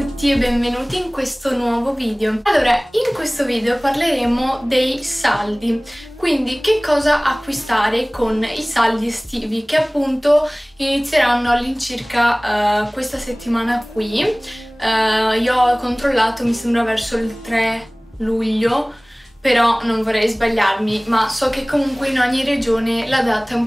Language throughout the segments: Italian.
tutti e benvenuti in questo nuovo video. Allora, in questo video parleremo dei saldi, quindi che cosa acquistare con i saldi estivi che appunto inizieranno all'incirca uh, questa settimana qui. Uh, io ho controllato, mi sembra verso il 3 luglio, però non vorrei sbagliarmi, ma so che comunque in ogni regione la data è un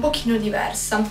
pochino diversa.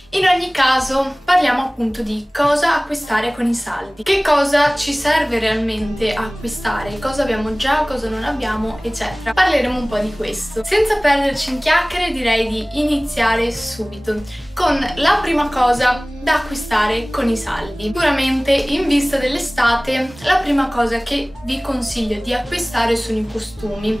In ogni caso parliamo appunto di cosa acquistare con i saldi, che cosa ci serve realmente acquistare, cosa abbiamo già, cosa non abbiamo eccetera. Parleremo un po' di questo. Senza perderci in chiacchiere direi di iniziare subito con la prima cosa da acquistare con i saldi. Sicuramente in vista dell'estate la prima cosa che vi consiglio di acquistare sono i costumi.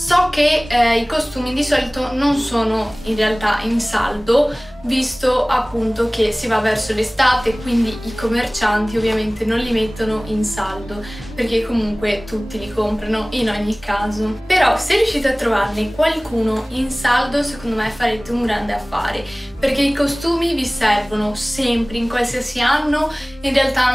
So che eh, i costumi di solito non sono in realtà in saldo, visto appunto che si va verso l'estate, quindi i commercianti ovviamente non li mettono in saldo, perché comunque tutti li comprano in ogni caso. Però se riuscite a trovarne qualcuno in saldo, secondo me farete un grande affare, perché i costumi vi servono sempre, in qualsiasi anno, in realtà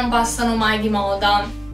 non passano mai di moda.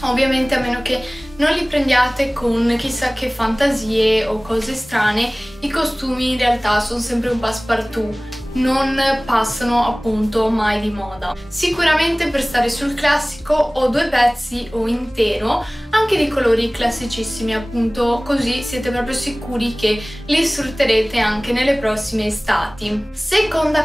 Ovviamente a meno che non li prendiate con chissà che fantasie o cose strane, i costumi in realtà sono sempre un passepartout non passano appunto mai di moda. Sicuramente per stare sul classico ho due pezzi o intero, anche di colori classicissimi appunto, così siete proprio sicuri che li sfrutterete anche nelle prossime estati. Seconda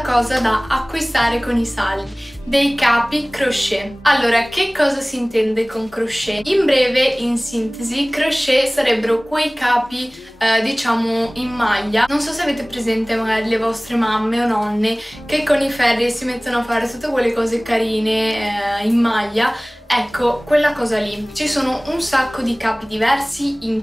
cosa da acquistare con i saldi dei capi crochet. Allora, che cosa si intende con crochet? In breve, in sintesi, crochet sarebbero quei capi, eh, diciamo, in maglia. Non so se avete presente magari le vostre mamme o nonne che con i ferri si mettono a fare tutte quelle cose carine eh, in maglia. Ecco, quella cosa lì. Ci sono un sacco di capi diversi in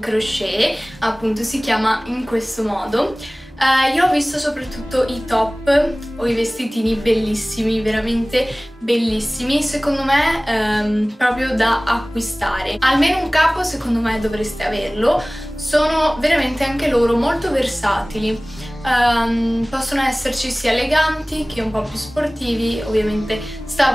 crochet, appunto si chiama in questo modo. Uh, io ho visto soprattutto i top o i vestitini bellissimi, veramente bellissimi, secondo me um, proprio da acquistare. Almeno un capo secondo me dovreste averlo, sono veramente anche loro molto versatili. Um, possono esserci sia eleganti che un po' più sportivi, ovviamente sta a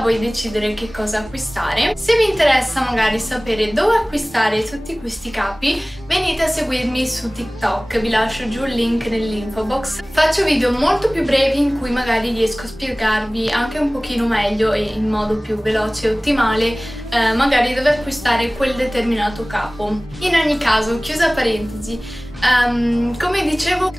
voi decidere che cosa acquistare. Se vi interessa magari sapere dove acquistare tutti questi capi, venite a seguirmi su TikTok, vi lascio giù il link nell'info box. Faccio video molto più brevi in cui magari riesco a spiegarvi anche un pochino meglio e in modo più veloce e ottimale eh, magari dove acquistare quel determinato capo. In ogni caso, chiusa parentesi, um, come dicevo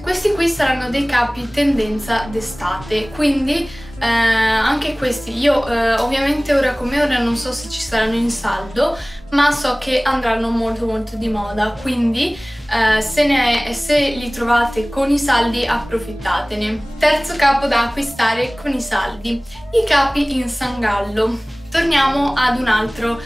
questi qui saranno dei capi tendenza d'estate, quindi eh, anche questi. Io eh, ovviamente ora come ora non so se ci saranno in saldo ma so che andranno molto molto di moda quindi eh, se, è, se li trovate con i saldi approfittatene. Terzo capo da acquistare con i saldi i capi in sangallo. Torniamo ad un altro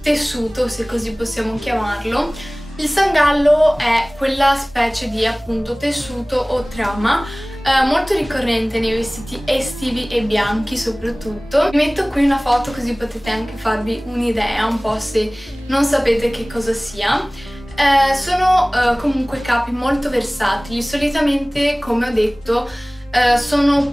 tessuto, se così possiamo chiamarlo. Il sangallo è quella specie di appunto tessuto o trama eh, molto ricorrente nei vestiti estivi e bianchi soprattutto. Vi metto qui una foto così potete anche farvi un'idea un po' se non sapete che cosa sia. Eh, sono eh, comunque capi molto versatili, solitamente come ho detto eh, sono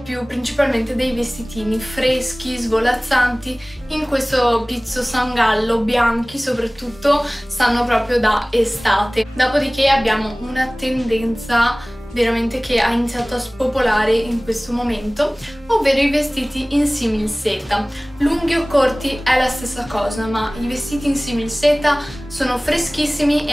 più principalmente dei vestitini freschi, svolazzanti, in questo pizzo sangallo, bianchi soprattutto, stanno proprio da estate. Dopodiché abbiamo una tendenza veramente che ha iniziato a spopolare in questo momento, ovvero i vestiti in simil seta. Lunghi o corti è la stessa cosa, ma i vestiti in simil seta sono freschissimi e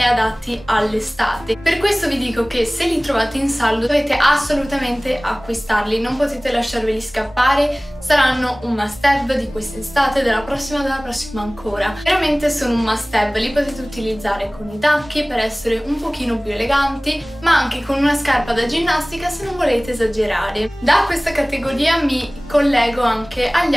adatti all'estate. Per questo vi dico che se li trovate in saldo dovete assolutamente acquistarli, non potete lasciarveli scappare, saranno un must have di quest'estate, della prossima della prossima ancora. Veramente sono un must have, li potete utilizzare con i tacchi per essere un pochino più eleganti, ma anche con una scarpa da ginnastica se non volete esagerare. Da questa categoria mi collego anche agli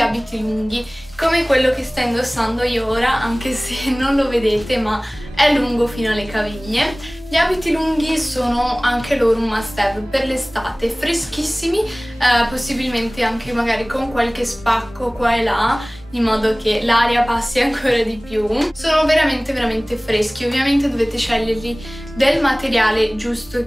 abiti lunghi, come quello che sto indossando io ora, anche se non lo vedete ma è lungo fino alle caviglie. Gli abiti lunghi sono anche loro un must have per l'estate, freschissimi, eh, possibilmente anche magari con qualche spacco qua e là, di modo che l'aria passi ancora di più. Sono veramente veramente freschi, ovviamente dovete sceglierli del materiale giusto e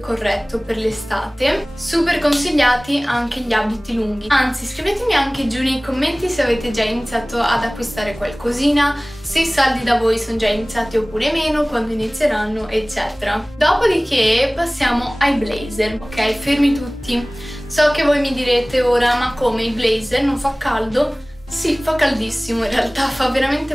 corretto per l'estate. Super consigliati anche gli abiti lunghi. Anzi, scrivetemi anche giù nei commenti se avete già iniziato ad acquistare qualcosina, se i saldi da voi sono già iniziati oppure meno, quando inizieranno, eccetera. Dopodiché passiamo ai blazer, ok? Fermi tutti. So che voi mi direte ora, ma come i blazer non fa caldo? Sì, fa caldissimo in realtà, fa veramente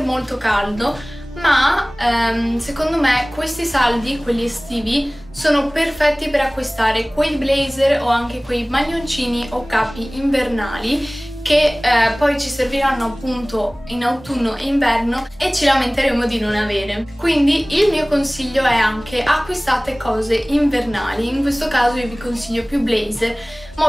molto caldo, ma ehm, secondo me questi saldi, quelli estivi, sono perfetti per acquistare quei blazer o anche quei maglioncini o capi invernali che eh, poi ci serviranno appunto in autunno e inverno e ci lamenteremo di non avere. Quindi il mio consiglio è anche acquistate cose invernali, in questo caso io vi consiglio più blazer, ma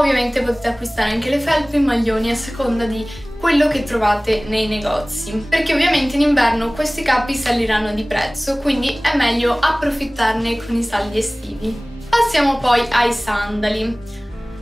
ovviamente potete acquistare anche le felpe, i maglioni a seconda di quello che trovate nei negozi. Perché ovviamente in inverno questi capi saliranno di prezzo quindi è meglio approfittarne con i saldi estivi. Passiamo poi ai sandali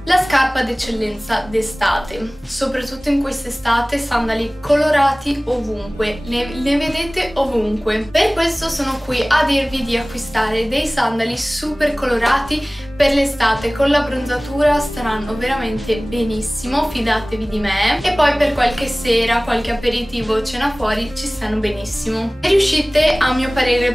la scarpa d'eccellenza d'estate, soprattutto in quest'estate sandali colorati ovunque, ne, ne, vedete ovunque. Per questo sono qui a dirvi di acquistare dei sandali super colorati per l'estate, con la bronzatura staranno veramente benissimo, fidatevi di me. E poi per qualche sera, qualche aperitivo o cena fuori ci stanno benissimo. Se riuscite, a mio parere,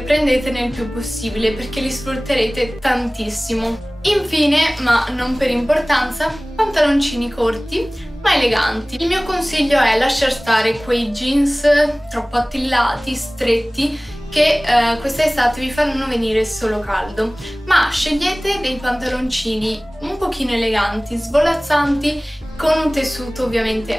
prendetene il più possibile perché li sfrutterete tantissimo. Infine, ma non per importanza, pantaloncini corti ma eleganti. Il mio consiglio è lasciar stare quei jeans troppo attillati, stretti, che eh, quest'estate vi faranno venire solo caldo, ma scegliete dei pantaloncini un pochino eleganti, svolazzanti, con un tessuto ovviamente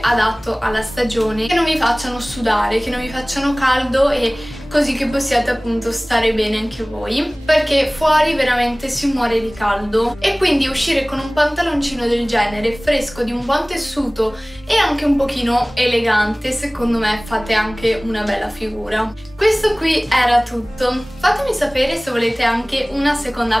adatto alla stagione, che non vi facciano sudare, che non vi facciano caldo e così che possiate appunto stare bene anche voi perché fuori veramente si muore di caldo. E quindi uscire con un pantaloncino del genere fresco di un buon tessuto e anche un pochino elegante secondo me fate anche una bella figura. Questo qui era tutto. Fatemi sapere se volete anche una seconda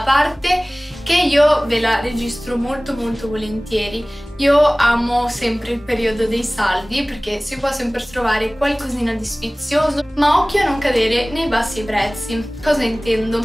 parte che io ve la registro molto molto volentieri. Io amo sempre il periodo dei saldi perché si può sempre trovare qualcosina di sfizioso, ma occhio a non cadere nei bassi prezzi. Cosa intendo?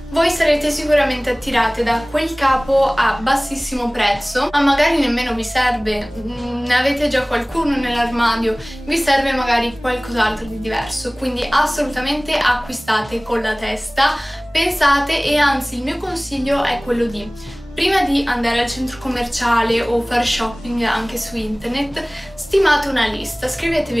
Voi sarete sicuramente attirate da quel capo a bassissimo prezzo, ma magari nemmeno vi serve, mm, ne avete già qualcuno nell'armadio, vi serve magari qualcos'altro di diverso, quindi assolutamente acquistate con la testa, pensate e anzi il mio consiglio è quello di prima di andare al centro commerciale o fare shopping anche su internet, stimate una lista, scrivetevi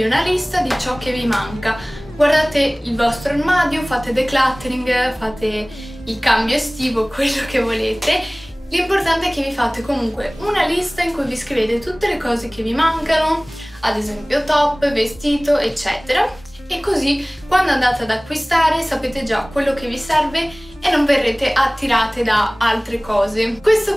una lista di ciò che vi manca. Guardate il vostro armadio, fate decluttering, fate il cambio estivo, quello che volete. L'importante è che vi fate comunque una lista in cui vi scrivete tutte le cose che vi mancano, ad esempio top, vestito, eccetera. E così quando andate ad acquistare sapete già quello che vi serve e non verrete attirate da altre cose. Questo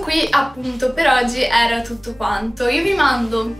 qui appunto per oggi era tutto quanto. Io vi mando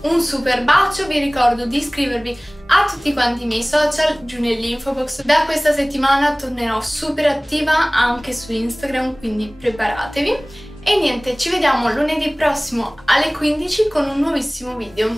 un super bacio, vi ricordo di iscrivervi a tutti quanti i miei social giù nell'info box. Da questa settimana tornerò super attiva anche su Instagram, quindi preparatevi. E niente, ci vediamo lunedì prossimo alle 15 con un nuovissimo video.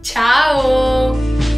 Ciao!